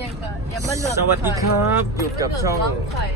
ยังก็อย่ามาเหลือสวัสดีครับ อยู่กับช่องไข่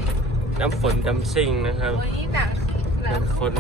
น้ำฝนดำซิ่งนะครับวันนี้หนังหนังน้ำฝน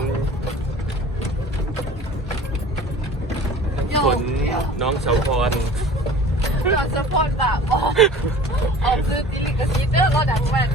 น้ำฝนน้องเสาพรเราสปอร์ตแบบออกออกซื้อติลิกซิเตอร์ก็ดังมัน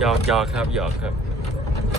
หยอกหยอกครับหยอกครับ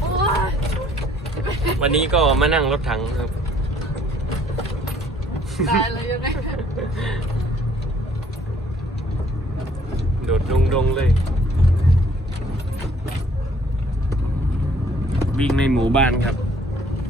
โอ้ยวันนี้ก็มานั่งรถถังครับ ตายเลยยังไง โดดดงดงๆเลย วิ่งในหมู่บ้านครับ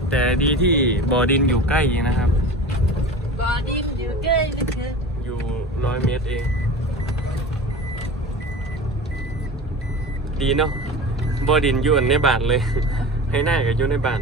แต่ดีที่บ่อดินอยู่ใกล้นะครับบอดี้อยู่ใกล้นิดนึงอยู่ร้อยเมตรเอง ดีเนาะบ่อดินอยู่อันในบ้านเลย ให้หน้ากับอยู่ในบ้าน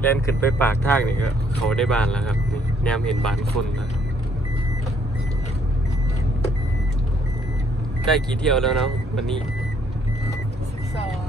แล่นขึ้นไปปากทางนี่ก็เขาได้บ้านแล้วครับนี่แนมเห็นบ้านคนแล้ว ได้กี่เที่ยวแล้วน้องวันนี้สิบสอง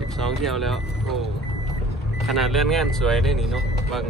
สิบสองเที่ยวแล้ว โอ้ขนาดเลื่อนงานสวยได้นี่เนาะบาง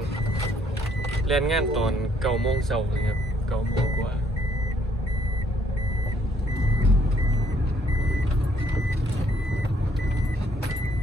เลื่อนงานตอนเก้าโมงเช้านะครับเก้าโมงกว่า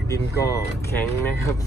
ดินก็แข็งนะครับ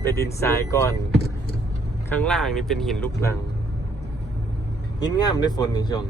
เป็นดินทรายก้อน ข้างล่างนี่เป็นหินลูกรัง หินงามได้ฝนในช่วง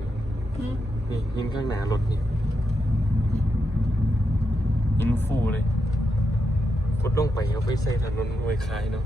นี้หืมนี่หินข้างหน้ารถนี่หินฟูเลยกดลงไปเอาไปใส่ถนนไว้ขายเนาะ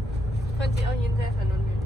เพื่อนจะเอายินใจถนนอยู่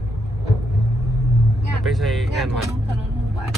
งานไปใช้งานขวัอนงถนนหมู่บ้าน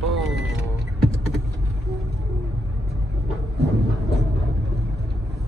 โอ้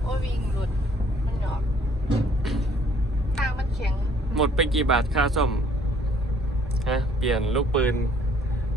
โอ้ยวิ่งหลุดมันหยอกทางมันแข็ง หมดไปกี่บาทค่าซ่อมฮะเปลี่ยนลูกปืน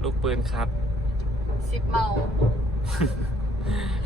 ลูกปืนครับ สิบเมา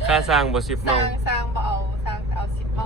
ค่าสร้างบ่สิบสเมาร้างสร้างเบเอาสร้างเอาสิบเมา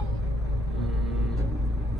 อืม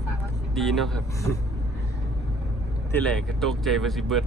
สร้างเอาสิบดีเนาะครับ ที่แรกก็ตกใจว่าสิเบิด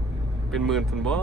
เป็นหมื่นพุ่นบ่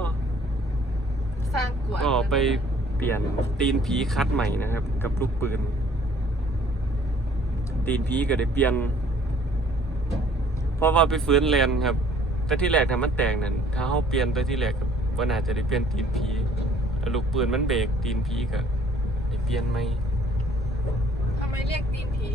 สร้างกวดก็ไปเปลี่ยนตีนผีคัดใหม่นะครับ กับลูกปืน ตีนผีก็ได้เปลี่ยน เพราะว่าไปฟื้นแลนครับ แต่ที่แรกทำมันแตกนั่นถ้าเขาเปลี่ยนแต่ที่แรกก็ว่าน่าจะได้เปลี่ยนตีนผีแล้วลูกปืนมันเบรกตีนผีก็ได้เปลี่ยนไหมทำไมเรียกตีนผี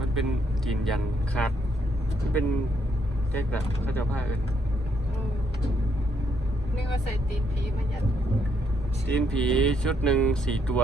มันเป็นตีนยันขาดมันเป็นแก๊กแบบเขาจะเอาผ้าเอินอืมนึกว่าใส่ตีนผีมายัดตีนผีชุดหนึ่งสี่ตัว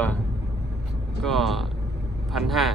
ก็พันห้า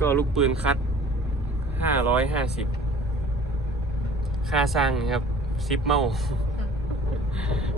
ก็ลูกปืนคัด ห้าร้อยห้าสิบค่าสร้างครับสิบเมา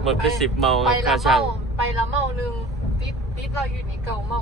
หมดไปสิบเมาคไปรับละค่าช่าเมางไปละเมาหนึ่งติดติดเราอยู่นี่เก่าเมา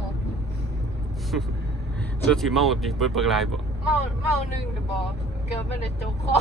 ส่วนที่เมาดิเบิดเบิกลายบ่เมาเมาหนึ่งเดี๋ยวบอกเกิดมันเลยโจกคอ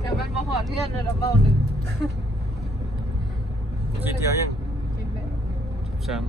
เกิดมันมาหอดเพื่อนเลยละเมาหนึ่งกี่เที่ยวยังกินไปสาม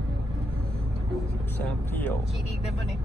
สามเที่ยวขี่อีกได้ปะเนี่ย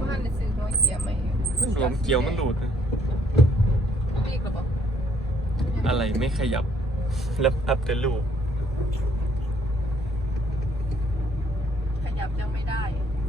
บ้านได้ซื้อน้อยเกียร์ไหมหลมเกี่ยวมันหลุดนะรีบหรือเปล่าอะไรไม่ขยับ แล้วอัพแต่ลูกขยับยังไม่ได้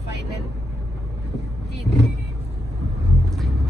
ไฟแนนซ์ติด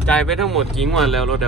จ่ายไปทั้งหมดกี่งวดแล้วรถด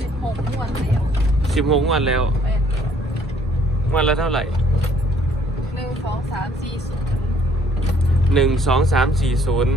สิบหกงวดแล้วำสิบหกงวดแล้ว แปดงวดละเท่าไหร่หนึ่งส องสามสี่ศูนย์หนึ่งสองสามสี่ศูนย์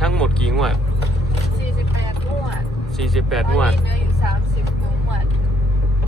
ทั้งหมดกี่งวดสี่สิบแปดงวดสี่สิบแปดงวดตอนนี้เหลืออยู่สามสิบกว่างวด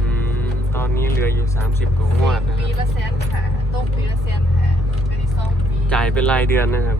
อืมตอนนี้เหลืออยู่สามสิบกว่างวดนะคปีรับละแสนหาตกปีละแสนหาเป็นสองปีจ่ายเป็นรายเดือนนะครับ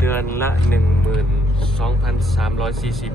เดือนละหนึ่งหมื่นสองพันสามร้อยสี่สิบ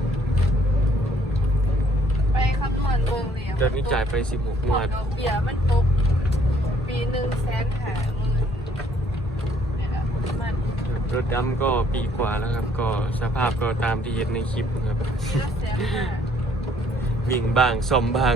ไปคำนวณเบิ่งเลยเดือนนี้จ่ายไปสิบหกงหมวดดดอกเบี้ยมันตก ปีหนึ่งแสนหาหมื่นนี่แหละมันรถดำก็ปีกว่าแล้วครับ ก็สภาพก็ตามที่เห็นในคลิปนะครับ ปีละแสนหาวิ่งบ้างซ่อมบ้าง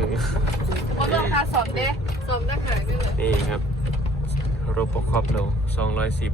ว่าเรื่องค่าสอบเด้สอบได้เกิดขึ้นเลยนี่ครับโรบคอปเราสองร้อยสิบ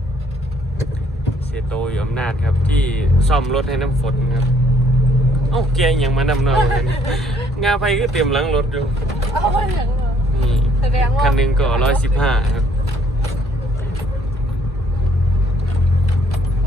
เซโตอยู่อำนาจครับ ที่ซ่อมรถให้น้ำฝนครับเอ้าเกียร์ยังมานำเนาะงาไฟก็เตรียมหล้างรถอยู่ เอาไปอย่างเหรอ นี่แสดงว่าคันหนึงก็ร้อยสิบห้าครับ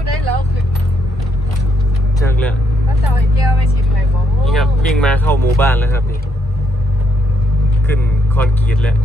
ได้แล้วคือเชิงเลยก็จะเอาไอ้แก้วไปชิมเลยบอกนี่ครับวิ่งมาเข้าหมู่บ้านแล้วครับนี่ ขึ้นคอนกรีตแล้ว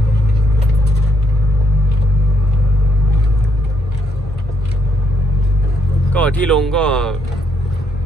ก็ที่ลงก็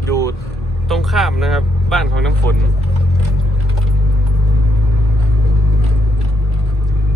อยู่ตรงข้ามนะครับ บ้านของน้ำฝน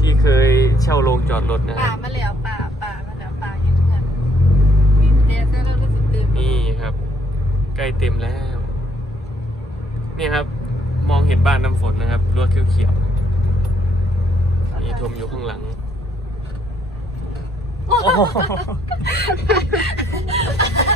ที่เคยเช่าโรงจอดรถนะคป่ารับมาแล้วป่าป่ามาแล้วป่าอยู่เงินมีเจ๊ก็เริ่มรู้สึกตื่นนี่ครับ ใกล้เต็มแล้ว นี่ครับ มองเห็นบ้านน้ำฝนนะครับรั้วเขียวๆมีทมอยู่ข้างหลังโอ้โห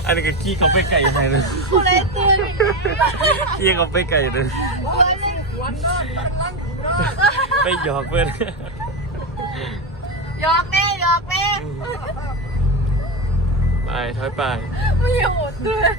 อันนี้ก็ขี้เขาไปไก่ไทยเลยกูเลยตื่นอีกแล้วขี้เขาไปไก่เลยโอ้ยไม่หวนนอนร้อนรอดไปหยอกเพื่อนห ยอกแน่หยอกแน่ไปถอยไป ไม่อยู่ตื่น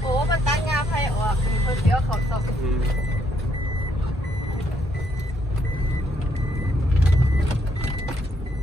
โอ้มันตั้งงาไฟออกคือคนเดียวเขาสอบอืม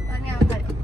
ตั้งงาไฟออก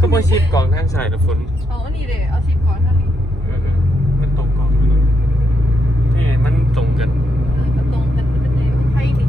ก็มาชิดกล่องทางสายนะฝน เอาอันนี้เลยเอาชิปก่อนเท่านี้ เออๆมันตรงกล่องอยู่เลยนี่มันตรงกัน เออก็ตรงกันเป็นเลยไฟดิ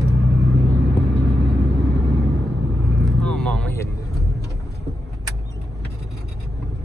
อ้าวมองไม่เห็นเลย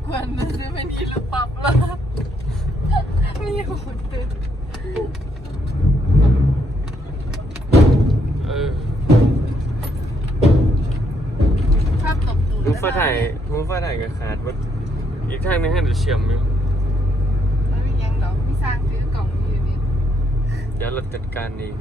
ควรมันจะไม่ดีหรือปรับละมีหูตื่น เออ ภาพต กตูดมูฟ้าถ่ายมูฟ้าถ่ายกับขาดว่าอีกทางหนึงให้เดี๋ยวเชื่อมอยู่แล้วมียังดอกพี่สร้างซื้อกล่องนี้อยู่นี่เดี๋ยวเราจัดการเอง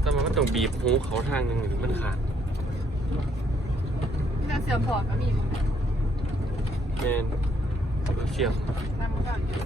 แต่มันก็ต้องบีบหูเขาทางหนึงหรือมันขาดน่าเสียมพอร์ตก็มีมั้งแมนเราเชื่อมน้ำมันก็อยู่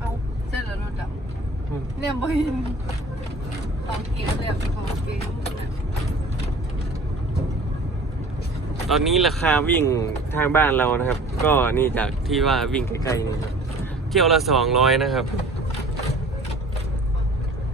เอาเส้นละรถด อืมำ เนี่ยบ่เห็นของเกียร์เลยของเกียร์นะตอนนี้ราคาวิ่งทางบ้านเรานะครับ ก็นี่จากที่ว่าวิ่งใกล้ๆนี่ครับเที่ยวละสองร้อยนะครับ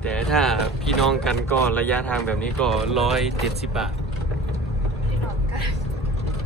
แต่ถ้าพี่น้องกันก็ระยะทางแบบนี้ก็ร้อยเจ็ดสิบบาทพี่น้องกัน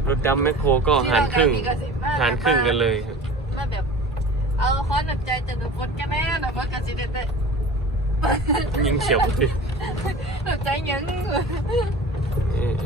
รถดำแมคโครก็หารครึ่งพี่น้อกัมีกสิบหารครึ่งกันเลยครับมาแบบ เอาค้อนหนักใจจะดูฟดกันแน่แต่ว่ากระสิเด็ดได้ยิงเฉียวดิหนักใจยังเออ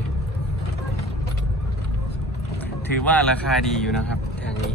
ถือว่าราคาดีอยู่นะครับทางนี้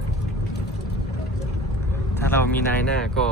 ถ้าเรามีนายหน้าก็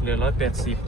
เหลือร้อยแปดสิบ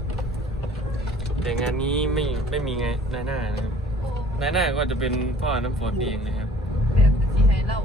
แต่งานนี้ไม่ไม่มีไงนายหน้านะครับโอ้นายหน้าก็จะเป็นพ่อน้ำฝนเองนะครับแบบสิให้เรา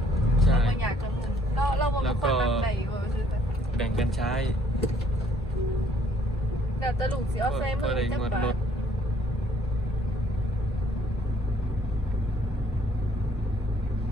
ใช่เราอยากจะเงินเราเราบ่แล้เป็วนก็คนรักใดบ่ซื้อแต่ แบ่งกันใช้เดี๋ยวจะลูกสิเอาใส่มืก็อได้จังงวดบารทถ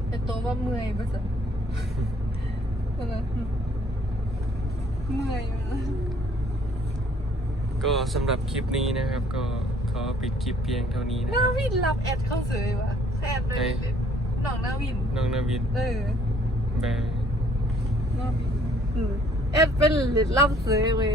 เป็นตัวว่าเมื่อยบ่ซะนั่นน่ะเมื่อยบ่ซะก็สำหรับคลิปนี้นะครับ ก็ขอปิดคลิปเพียงเท่านี้นะหคน้ารับวินรับแอดเข้าเสยวะแอดเลยน้องหน้าวินน้องนาวิน เออแบร์หน้าวินอืมแอ ดเป็นหลิดรับเสยเว้ย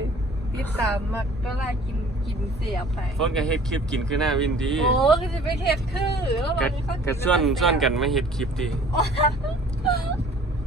ติดตามมักก็ล่ากินกินเสียไปฟอนกับเฮ็ดคลิปกินคือหน้าวินดีโอ้คือจะไปเฮ็ดคือแล้วกัวัดนนี้เขากัดส่วนส่วนกันมาเฮ็ดคลิปดี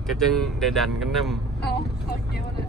ก็จึงได้ดันกันนํเอาเขาเกี่ยวเลย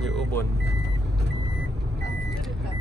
อยู่อุบลเอาไม่ดูกัน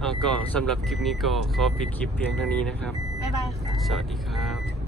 เอาก็สำหรับคลิปนี้ก็ขอปิดคลิปเพียงเท่านี้นะครับ บ๊ายบายค่ะ สวัสดีครับ